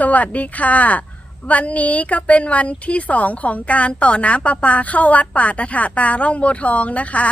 สวัสดีค่ะ วันนี้ก็เป็นวันที่สองของการต่อน้ำประปาเข้าวัดป่าตถาตาร่องโบทองนะคะ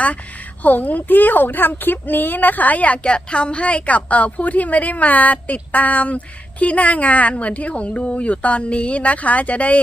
หงที่หงทำคลิปนี้นะคะ อยากจะทำให้กับผู้ที่ไม่ได้มาติดตามที่หน้างานเหมือนที่หงดูอยู่ตอนนี้นะคะ จะได้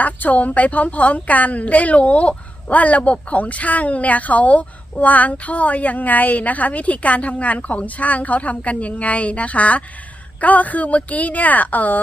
รับชมไปพร้อมๆกันได้รู้ว่าระบบของช่างเนี่ยเขาวางท่อยังไงนะคะ วิธีการทำงานของช่างเขาทำกันยังไงนะคะ ก็คือเมื่อกี้เนี่ยเออ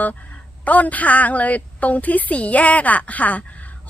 ต้นทางเลยตรงที่สี่แยกอะค่ะ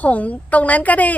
หงตรงนั้นก็ได้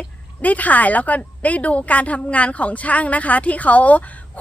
ได้ถ่ายแล้วก็ได้ดูการทำงานของช่างนะคะ ที่เขา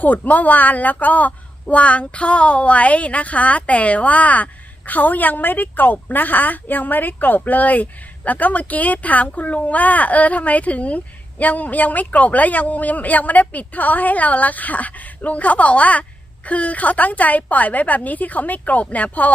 ขุดเมื่อวานแล้วก็วางท่อไว้นะคะ แต่ว่าเขายังไม่ได้กลบนะคะ ยังไม่ได้กลบเลย แล้วก็เมื่อกี้ถามคุณลุงว่า เออทำไมถึงยังยังไม่กลบแล้วยังยังยังไม่ได้ปิดท่อให้เราละค่ะ ลุงเขาบอกว่า คือเขาตั้งใจปล่อยไว้แบบนี้ที่เขาไม่กลบเนี่ยพอ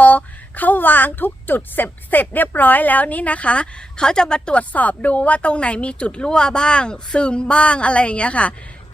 เขาวางทุกจุดเสร็จเสร็จเรียบร้อยแล้วนี่นะคะ เขาจะมาตรวจสอบดูว่าตรงไหนมีจุดรั่วบ้าง ซึมบ้างอะไรอย่างเงี้ยค่ะ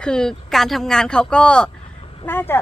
คือการทำงานเขาก็น่าจะ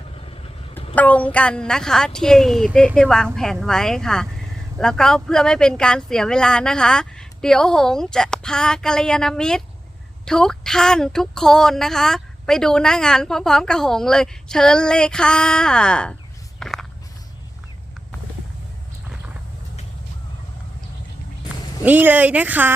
ตรงกันนะคะที่ได้ได้วางแผนไว้ค่ะ แล้วก็เพื่อไม่เป็นการเสียเวลานะคะ เดี๋ยวหงจะพากัลยาณมิตร ทุกท่านทุกคนนะคะ ไปดูหน้างานพร้อม ๆ กับหงเลย เชิญเลยค่ะ นี่เลยนะคะ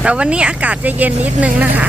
แต่วันนี้อากาศจะเย็นนิดนึงนะคะ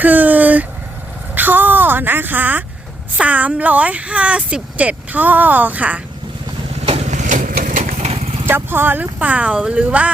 คือท่อนะคะ 357 ท่อค่ะจะพอหรือเปล่าหรือว่า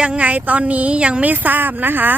ยังไงตอนนี้ยังไม่ทราบนะคะ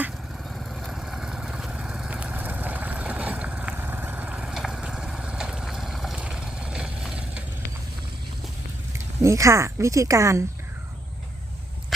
นี่ค่ะ วิธีการ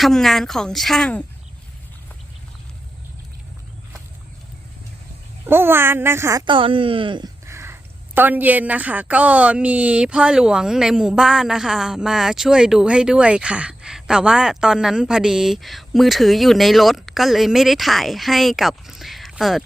ทำงานของช่าง เมื่อวานนะคะ ตอน ตอนเย็นนะคะ ก็มีพ่อหลวงในหมู่บ้านนะคะ มาช่วยดูให้ด้วยค่ะ แต่ว่าตอนนั้นพอดีมือถืออยู่ในรถก็เลยไม่ได้ถ่ายให้กับ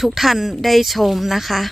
ทุกท่านได้ชมนะคะ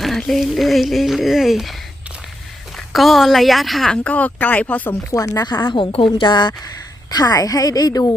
อ่าเรื่อยๆเรื่อยๆก็ระยะทางก็ไกลพอสมควรนะคะ หงคงจะถ่ายให้ได้ดู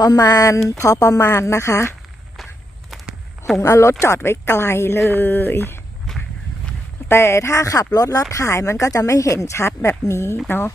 ประมาณพอประมาณนะคะ หงเอารถจอดไว้ไกลเลย แต่ถ้าขับรถแล้วถ่ายมันก็จะไม่เห็นชัดแบบนี้เนาะ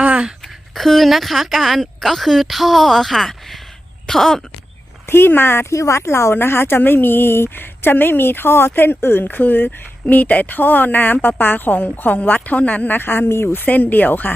อ่าคือนะคะการก็คือท่อค่ะ ท่อที่มาที่วัดเรานะคะ จะไม่มีจะไม่มีท่อเส้นอื่นคือมีแต่ท่อน้ำประปาของของวัดเท่านั้นนะคะ มีอยู่เส้นเดียวค่ะ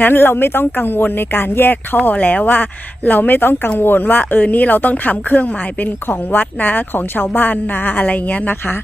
งั้นเราไม่ต้องกังวลในการแยกท่อแล้วว่า เราไม่ต้องกังวลว่า เออนี่เราต้องทำเครื่องหมายเป็นของวัดนะของชาวบ้านนะอะไรเงี้ยนะคะ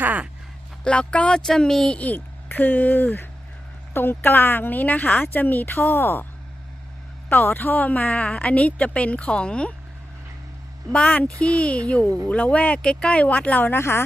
ค่ะ แล้วก็จะมีอีกคือตรงกลางนี้นะคะ จะมีท่อ ต่อท่อมา อันนี้จะเป็นของบ้านที่อยู่ละแวกใกล้ ๆ วัดเรานะคะ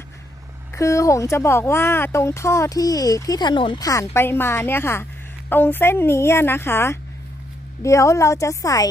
คือหงจะบอกว่าตรงท่อที่ที่ถนนผ่านไปมาเนี่ยค่ะ ตรงเส้นนี้นะคะ เดี๋ยวเราจะใส่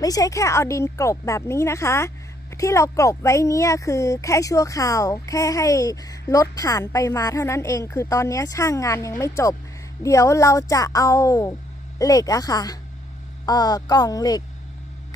ไม่ใช่แค่เอาดินกลบแบบนี้นะคะ ที่เรากลบไว้เนี่ยคือแค่ชั่วคราว แค่ให้รถผ่านไปมาเท่านั้นเอง คือตอนนี้ช่างงานยังไม่จบ เดี๋ยวเราจะเอาเหล็กอะค่ะเอ่อกล่องเหล็ก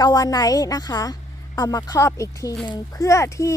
กาวาไนท์นะคะ เอามาครอบอีกทีหนึ่งเพื่อที่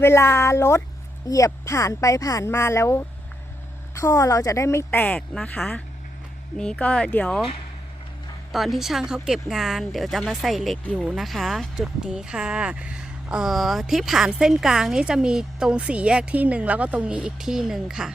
เวลารถ เหยียบผ่านไปผ่านมาแล้ว ท่อเราจะได้ไม่แตกนะคะ นี้ก็เดี๋ยวตอนที่ช่างเขาเก็บงาน เดี๋ยวจะมาใส่เหล็กอยู่นะคะ จุดนี้ค่ะที่ผ่านเส้นกลางนี้จะมีตรงสี่แยกที่หนึ่งแล้วก็ตรงนี้อีกที่หนึ่งค่ะ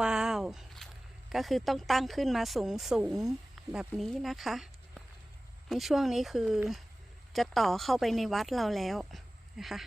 ว้าว ก็คือต้องตั้งขึ้นมาสูงสูงแบบนี้นะคะในช่วงนี้คือจะต่อเข้าไปในวัดเราแล้วนะคะ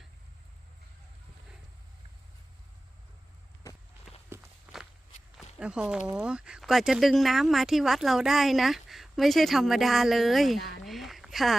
โอ้โห กว่าจะดึงน้ำมาที่วัดเราได้นะ ไม่ใช่ธรรมดาเลย ค่ะ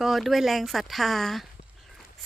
ก็ด้วยแรงศรัทธา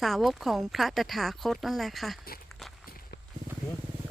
สาวกของพระตถาคตนั่นแหละค่ะ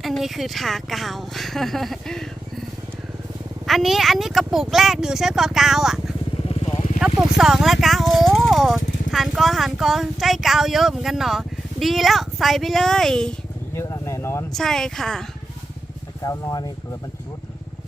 อันนี้คือทากาว อันนี้อันนี้กระปุกแรกอยู่ใช่กอกาวอะ กระปุกสองแล้วกะโอ้หันกอหันกอใจกาวเยอะเหมือนกันเนาะดีแล้วใส่ไปเลย เยอะนะแน่นอน ใช่ค่ะ ถ้าเก้าน้อยนี่เผื่อมันจะรุด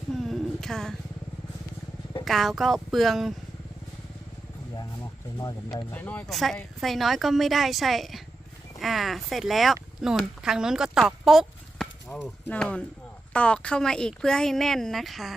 อืมค่ะ กาวก็เปลืองทุกอย่างอะเนาะใส่น้อยกันได้ไหมใส่น้อยก็ใส่ได้ใส่น้อยก็ไม่ได้ใช่ อ่า เสร็จแล้วนุ่นทางนู้นก็ตอกปุ๊กเอา นุ่นตอกเข้ามาอีกเพื่อให้แน่นนะคะ